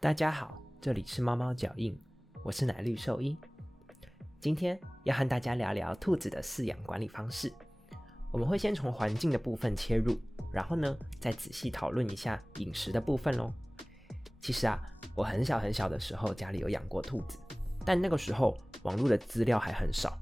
大家好，这里是猫猫脚印，我是奶绿兽医。今天要和大家聊聊兔子的饲养管理方式。我们会先从环境的部分切入，然后呢，再仔细讨论一下饮食的部分喽。其实啊，我很小很小的时候家里有养过兔子，但那个时候网络的资料还很少，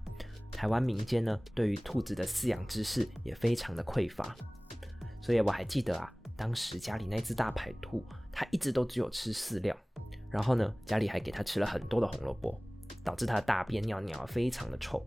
台湾民间呢对于兔子的饲养知识也非常的匮乏，所以我还记得啊。当时家里那只大白兔，它一直都只有吃饲料，然后呢，家里还给它吃了很多的红萝卜，导致它大便尿尿非常的臭。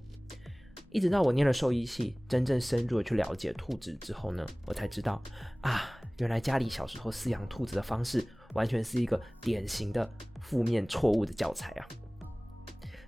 一直到我念了兽医系，真正深入的去了解兔子之后呢，我才知道啊，原来家里小时候饲养兔子的方式，完全是一个典型的负面错误的教材啊。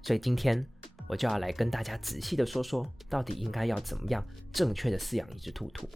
所以今天我就要来跟大家仔细的说说，到底应该要怎么样正确的饲养一只兔兔。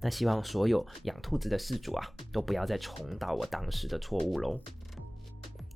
那希望所有养兔子的饲主啊，都不要再重蹈我当时的错误喽。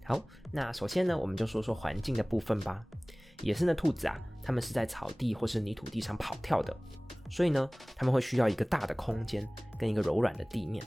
好，那首先呢，我们就说说环境的部分吧。野生的兔子啊，它们是在草地或是泥土地上跑跳的，所以呢，它们会需要一个大的空间跟一个柔软的地面。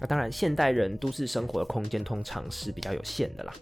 那当然，现代人都市生活的空间通常是比较有限的啦，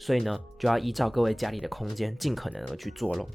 所以呢，就要依照各位家里的空间，尽可能的去做喽。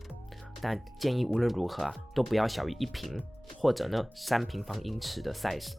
但建议无论如何啊，都不要小于一平。或者呢，三平方英尺的 size，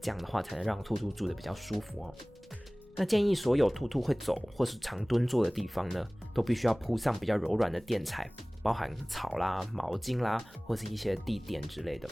这样的话才能让兔兔住的比较舒服哦。那建议所有兔兔会走或是常蹲坐的地方呢，都必须要铺上比较柔软的垫材，包含草啦、毛巾啦，或是一些地垫之类的。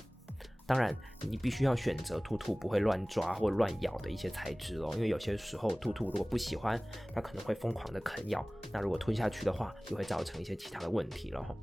当然，你必须要选择兔兔不会乱抓或乱咬的一些材质哦，因为有些时候兔兔如果不喜欢，它可能会疯狂的啃咬，那如果吞下去的话，就会造成一些其他的问题了哈。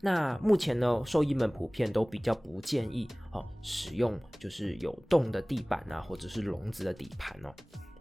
那目前呢，兽医们普遍都比较不建议哦使用就是有洞的地板啊，或者是笼子的底盘哦，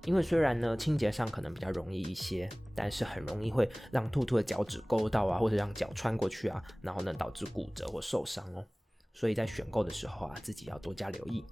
因为虽然呢清洁上可能比较容易一些，但是很容易会让兔兔的脚趾勾到啊，或者让脚穿过去啊，然后呢导致骨折或受伤哦。所以在选购的时候啊，自己要多加留意。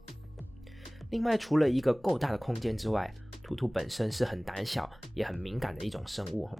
另外，除了一个够大的空间之外，兔兔本身是很胆小也很敏感的一种生物哦。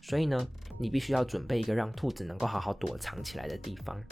所以呢，你必须要准备一个让兔子能够好好躲藏起来的地方。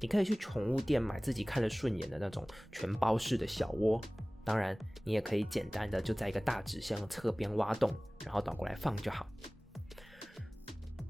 你可以去宠物店买自己看了顺眼的那种全包式的小窝，当然你也可以简单的就在一个大纸箱侧边挖洞，然后倒过来放就好。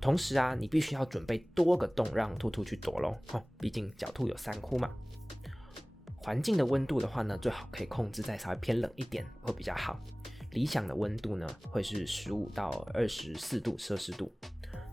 同时啊，你必须要准备多个洞让兔兔去躲喽，哦，毕竟狡兔有三窟嘛。环境的温度的话呢，最好可以控制在稍微偏冷一点会比较好。理想的温度呢，会是十五到二十四度摄氏度。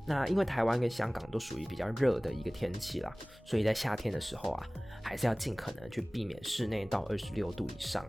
那因为台湾跟香港都属于比较热的一个天气啦，所以在夏天的时候啊，还是要尽可能去避免室内到二十六度以上，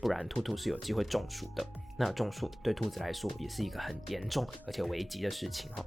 不然兔兔是有机会中暑的。那中暑对兔子来说也是一个很严重而且危急的事情哈。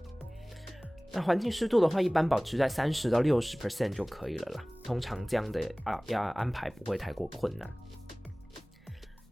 那环境湿度的话，一般保持在三十到六十 percent 就可以了啦。通常这样的啊要安排不会太过困难。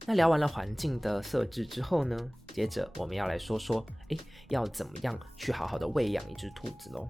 那聊完了环境的设置之后呢，接着我们要来说说，哎，要怎么样去好好的喂养一只兔子喽？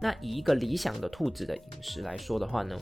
那以一个理想的兔子的饮食来说的话呢，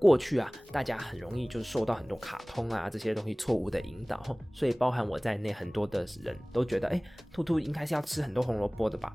过去啊，大家很容易就是受到很多卡通啊这些东西错误的引导，所以包含我在内，很多的人都觉得，哎，兔兔应该是要吃很多红萝卜的吧？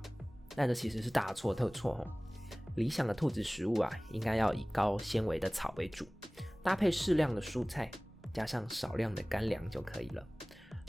但这其实是大错特错哦。理想的兔子食物啊，应该要以高纤维的草为主，搭配适量的蔬菜。加上少量的干粮就可以了，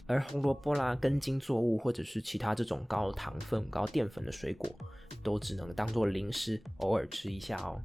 而红萝卜啦、根茎作物或者是其他这种高糖分、高淀粉的水果，都只能当做零食，偶尔吃一下哦。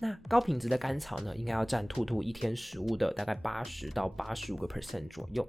那高品质的甘草呢，应该要占兔兔一天食物的大概八十到八十五个 percent 左右。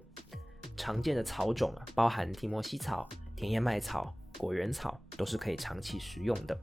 常见的草种啊，包含提摩西草、田叶麦草、果园草，都是可以长期食用的。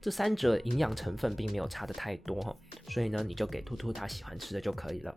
这三者营养成分并没有差的太多哈，所以呢，你就给兔兔它喜欢吃的就可以了。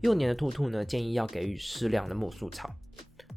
幼年的兔兔呢，建议要给予适量的木树草，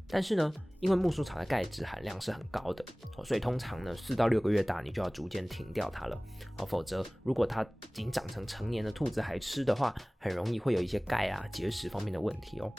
但是呢，因为木树草的钙质含量是很高的，所以通常呢，四到六个月大你就要逐渐停掉它了，否则如果它已经长成成年的兔子还吃的话，很容易会有一些钙啊、结石方面的问题哦。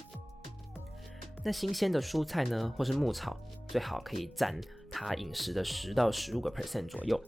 那新鲜的蔬菜呢，或是牧草，最好可以蘸它饮食的十到十五个 percent 左右。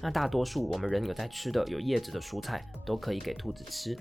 那大多数我们人有在吃的有叶子的蔬菜，都可以给兔子吃。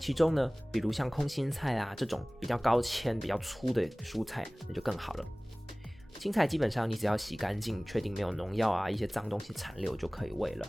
其中呢，比如像空心菜啊这种比较高纤、比较粗的蔬菜，那就更好了。青菜基本上你只要洗干净，确定没有农药啊一些脏东西残留就可以喂了。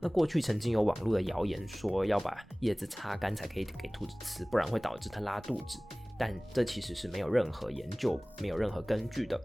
那过去曾经有网络的谣言说要把叶子擦干才可以给兔子吃，不然会导致它拉肚子。但这其实是没有任何研究、没有任何根据的。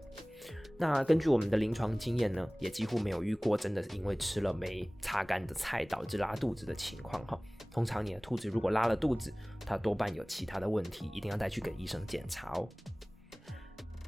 那根据我们的临床经验呢，也几乎没有遇过真的是因为吃了没擦干的菜导致拉肚子的情况哈。通常你的兔子如果拉了肚子，它多半有其他的问题，一定要带去给医生检查哦。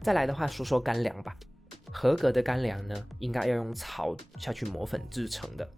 再来的话，说说干粮吧。合格的干粮呢，应该要用草下去磨粉制成的。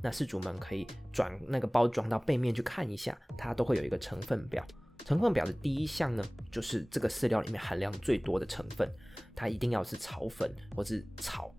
那饲主们可以转那个包装到背面去看一下，它都会有一个成分表。成分表的第一项呢，就是这个饲料里面含量最多的成分，它一定要是草粉或是草。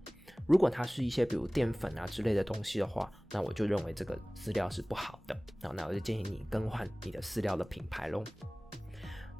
如果它是一些比如淀粉啊之类的东西的话，那我就认为这个饲料是不好的。那那我就建议你更换你的饲料的品牌喽。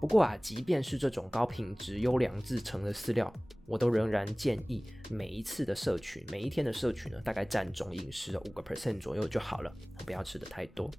不过啊，即便是这种高品质、优良制成的饲料，我都仍然建议每一次的摄取，每一天的摄取呢，大概占总饮食的五个 percent 左右就好了，不要吃的太多。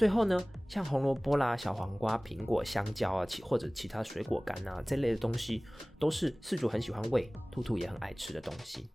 最后呢，像红萝卜啦、小黄瓜、苹果、香蕉啊，其或者其他水果干啊这类的东西，都是饲主很喜欢喂，兔兔也很爱吃的东西。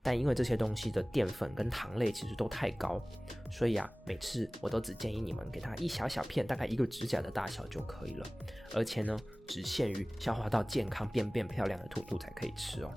但因为这些东西的淀粉跟糖类其实都太高，所以啊，每次我都只建议你们给它一小小片，大概一个指甲的大小就可以了。而且呢，只限于消化道健康、便便漂亮的兔兔才可以吃哦。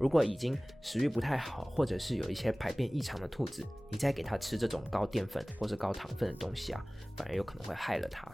如果已经食欲不太好，或者是有一些排便异常的兔子，你再给它吃这种高淀粉或者高糖分的东西啊，反而有可能会害了它。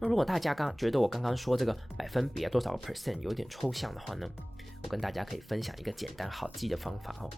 那如果大家刚觉得我刚刚说这个百分比啊多少个 percent 有点抽象的话呢？我跟大家可以分享一个简单好记的方法哦。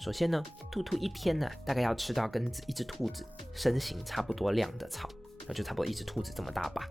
首先呢，兔兔一天呢大概要吃到跟一只兔子身形差不多量的草，那就差不多一只兔子这么大吧。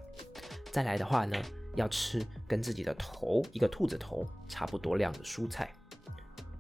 再来的话呢，要吃跟自己的头一个兔子头差不多量的蔬菜。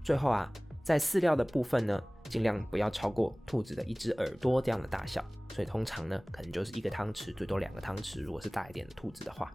最后啊，在饲料的部分呢，尽量不要超过兔子的一只耳朵这样的大小。所以通常呢，可能就是一个汤匙，最多两个汤匙。如果是大一点的兔子的话。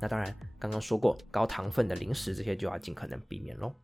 那当然，刚刚说过高糖分的零食这些就要尽可能避免喽。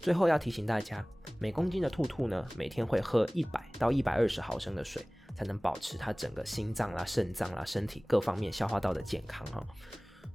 最后要提醒大家，每公斤的兔兔呢，每天会喝一百到一百二十毫升的水，才能保持它整个心脏啦、肾脏啦、身体各方面消化道的健康哈。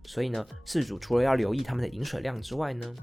所以呢，饲主除了要留意它们的饮水量之外呢，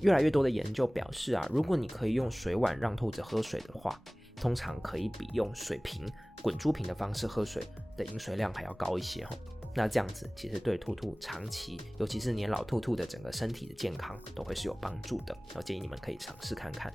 越来越多的研究表示啊，如果你可以用水碗让兔子喝水的话，通常可以比用水瓶、滚珠瓶的方式喝水的饮水量还要高一些哈。那这样子其实对兔兔长期，尤其是年老兔兔的整个身体的健康都会是有帮助的。我建议你们可以尝试看看。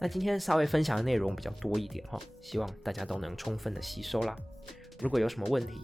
那今天稍微分享的内容比较多一点哈，希望大家都能充分的吸收啦。如果有什么问题，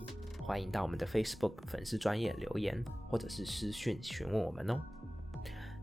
欢迎到我们的 Facebook 粉丝专业留言，或者是私讯询问我们哦。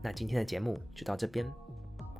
那今天的节目就到这边，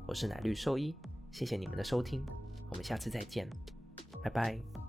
我是奶绿兽医，谢谢你们的收听，我们下次再见，拜拜。